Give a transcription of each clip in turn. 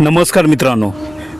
नमस्कार मित्रांनो.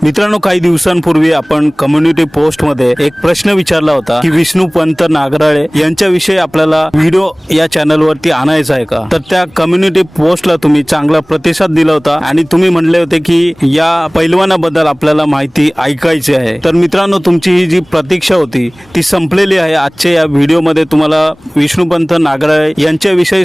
मित्रांनो काही दिवसांपूर्वी आपण कम्युनिटी पोस्टमध्ये एक प्रश्न विचारला होता की विष्णू पंत नागराळे यांच्याविषयी आपल्याला व्हिडिओ या चॅनलवरती आणायचा आहे का? तर त्या कम्युनिटी पोस्टला तुम्ही चांगला प्रतिसाद दिला होता आणि तुम्ही म्हणले होते की या पैलवानाबद्दल आपल्याला माहिती ऐकायची आहे. तर मित्रांनो तुमची ही जी प्रतीक्षा होती ती संपलेली आहे. आजच्या या व्हिडिओमध्ये तुम्हाला विष्णुपंत नागराळे यांच्याविषयी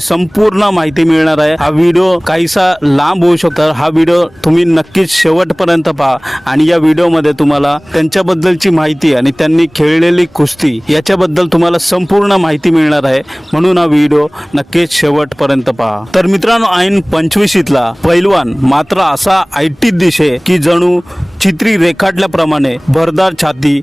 संपूर्ण माहिती मिळणार आहे. हा व्हिडिओ काहीसा लांब होऊ शकतो. हा व्हिडिओ तुम्ही नक्कीच शेवटपर्यंत पहा. आणि या व्हिडिओमध्ये तुम्हाला त्यांच्याबद्दलची माहिती आणि त्यांनी खेळलेली कुस्ती याच्याबद्दल तुम्हाला संपूर्ण माहिती मिळणार आहे. म्हणून हा व्हिडिओ नक्कीच शेवटपर्यंत पहा. तर मित्रांनो ऐन पंचवीशीतला पैलवान मात्र असा ऐटीत दिशे की जणू चित्री रेखाटल्याप्रमाणे भरदार छाती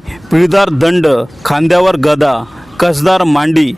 पिळदार दंड खांद्यावर गदा कसदार मांडी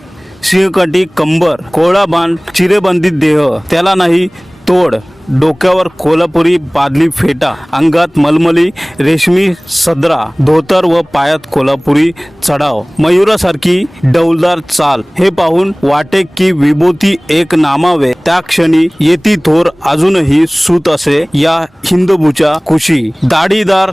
सिंहकटी कंबर कोळा बांध चिरेबंदी देह त्याला नाही तोड. डोक्यावर कोल्हापुरी बादली फेटा अंगात मलमली रेशमी सदरा धोतर व पायात कोल्हापुरी चढाव. मयुरासारखी डौलदार चाल. हे पाहून वाटे की विभूती एक नामावे. त्या क्षणी येती थोर अजूनही सूत असे या हिंदबूच्या खुशी दाढीदार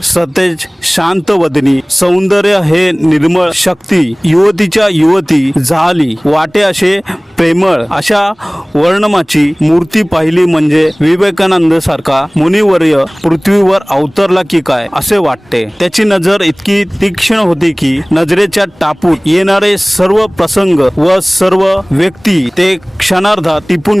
सतेज शांत वदनी सौंदर्य हे निर्मळ शक्ती. युवतीच्या युवती झाली. वाटे असे प्रेमळ. अशा वर्णमाची मूर्ती पाहिली म्हणजे विवेकानंद सारखा मुनिवर्य पृथ्वीवर अवतरला की काय असे वाटते. त्याची नजर इतकी तीक्ष्ण होती की नजरेच्या टापूत येणारे सर्व प्रसंग व सर्व व्यक्ती ते क्षणार्धात टिपून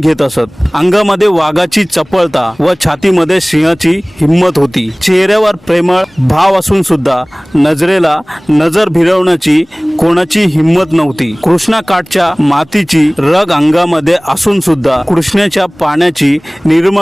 घेत असत. अंगामध्ये वाघाची चपळता व छातीमध्ये सिंहाची हिंमत होती. चेहऱ्यावर प्रेमळ भाव असून सुद्धा नजरेला नजर भिरवण्याची कोणाची हिंमत नव्हती. कृष्णा काठच्या मातीची रग अंगामध्ये असून सुद्धा कृष्णाच्या पाण्याची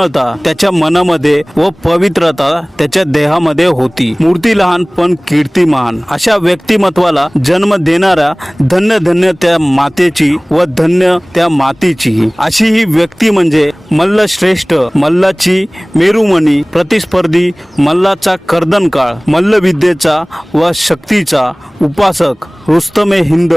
निर्मळता त्याच्या मनामध्ये व पवित्रता त्याच्या देहामध्ये होती. मूर्ती लहान पण कीर्तिमान. अशा व्यक्तिमत्वाला जन्म देणाऱ्या धन्य धन्य त्या मातेची व धन्य त्या मातीची. अशी ही व्यक्ती म्हणजे मल्ल श्रेष्ठ मल्लाची मेरुमणी प्रतिस्पर्धी मल्लाचा कर्दनकाळ मल्लविद्येचा व शक्तीचा उपासक रुस्तमे हिंद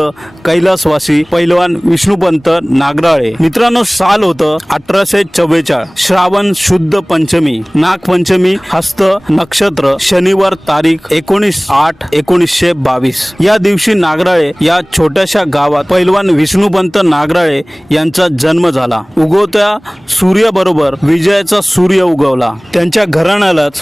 कैलासवासी पैलवान विष्णुपंत नागराळे. मित्रांनो साल होतं अठराशे चव्वेचाळीस श्रावण शुद्ध पंचमी नागपंचमी हस्त नक्षत्र शनिवार तारीख एकोणीस आठ एकोणीसशे बावीस. या दिवशी नागराळे या छोट्याशा गावात पैलवान विष्णुपंत नागराळे यांचा जन्म झाला. उगवत्या सूर्याबरोबर विजयाचा सूर्य उगवला. त्यांच्या घराण्यालाच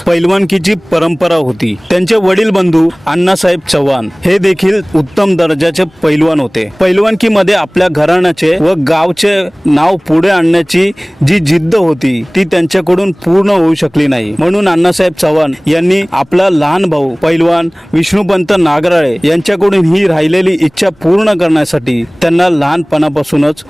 पैलवानकीची परंपरा होती. त्यांचे वडील बंधू अण्णासाहेब चव्हाण. हे देखील उत्तम दर्जाचे पैलवान होते. पैलवानकीमध्ये आपल्या घराण्याचे व गावचे नाव पुढे आणण्याची जी जिद्द होती ती त्यांच्याकडून पूर्ण होऊ शकली नाही. म्हणून अण्णासाहेब चव्हाण यांनी आपला लहान भाऊ पैलवान विष्णुपंत नागराळे यांच्याकडून ही राहिलेली इच्छा पूर्ण करण्यासाठी त्यांना लहानपणापासूनच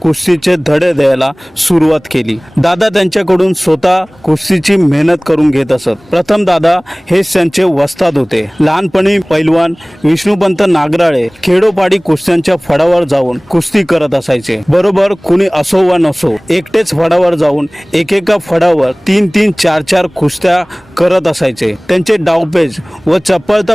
कुस्तीचे धडे द्यायला सुरुवात केली. दादा त्यांच्याकडून स्वतः कुस्तीची मेहनत करून घेत असत. प्रथम दादा हेच त्यांचे वस्ताद होते. लहानपणी पैलवान विष्णुपंत नागराळे खेडोपाडी कुस्त्यांच्या फडावर जाऊन कुस्ती करत असायचे. बरोबर कुणी असो वा नसो एकटेच फडावर जाऊन एकेका फडावर तीन तीन चार चार कुस्त्या करत असायचे. त्यांचे डावपेज व चपळता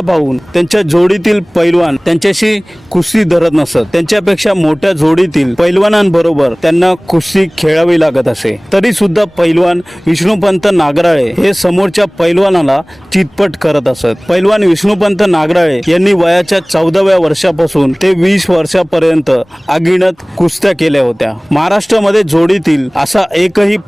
पाहून त्यांच्या जोडीतील पैलवान त्यांच्याशी कुस्ती धरत नसत. त्यांच्यापेक्षा मोठ्या जोडीतील पैलवानांबरोबर त्यांना कुस्ती खेळावी लागत असे. तरी सुद्धा पैलवान विष्णुपंत नागराळे हे समोरच्या पैलवानाला चितपट करत असत. पैलवान विष्णुपंत नागराळे यांनी वयाच्या चौदाव्या वर्षापासून ते वीस वर्षापर्यंत अगिणत कुस्त्या केल्या होत्या. महाराष्ट्रामध्ये जोडीतील असा एकही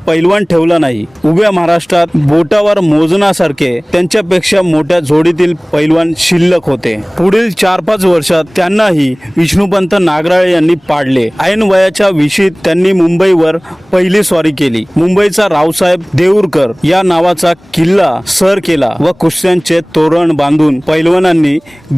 पैलवान ठेवला नाही. उभ्या महाराष्ट्रात बोटावर मोजण्यासारखे त्यांच्यापेक्षा मोठ्या जोडीतील पैलवान शिल्लक होते. पुढील चार पाच वर्षात त्यांनाही विष्णुपंत नागराळे यांनी पाडले. ऐन वयाच्या विशीत त्यांनी मुंबईवर पहिली स्वारी केली. मुंबईचा रावसाहेब देऊरकर या नावाचा किल्ला सर केला व कुस्त्यांचे तोरण बांधून पैलवानांनी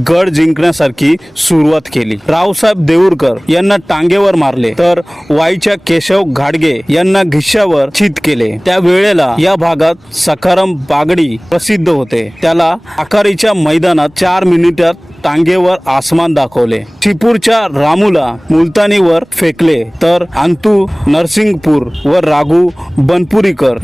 गड जिंकण्यासारखी सुरुवात केली. रावसाहेब देऊरकर यांना टांगेवर मारले तर वाईच्या केशव घाडगे यांना घिश्यावर चित केले. त्या वेळेला या भागात सखाराम बागडे प्रसिद्ध होते. त्याला आखारीच्या मैदानात चार मिनिटात टांगेवर आसमान दाखवले. चिपूरच्या रामूला मुलतानीवर फेकले. तर अंतू नरसिंगपूर व राघू बनपुरीकर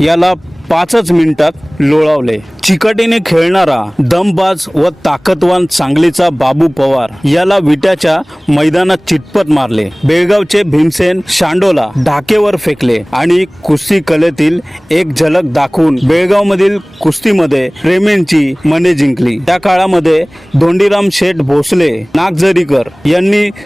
याला पाचच मिनिटात लोळावले. चिकाटीने खेळणारा दमबाज व ताकदवान सांगलीचा बाबू पवार याला विट्याच्या मैदानात चिटपट मारले. बेळगावचे भीमसेन शांडोला ढाकेवर फेकले आणि कुस्ती कलेतील एक झलक दाखवून बेळगावमधील कुस्तीमध्ये प्रेमींची मने जिंकली. त्या काळामध्ये धोंडीराम शेठ भोसले नागझरीकर यांनी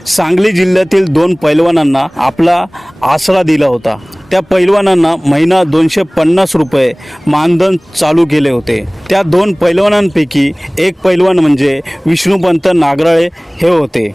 सांगली जिल्ह्यातील दोन पैलवानांना आपला आसरा दिला होता. त्या पैलवानांना महिना दोनशे पन्नास रुपये मानधन चालू केले होते. त्या दोन पैलवानांपैकी एक पैलवान म्हणजे विष्णुपंत नागराळे हे होते.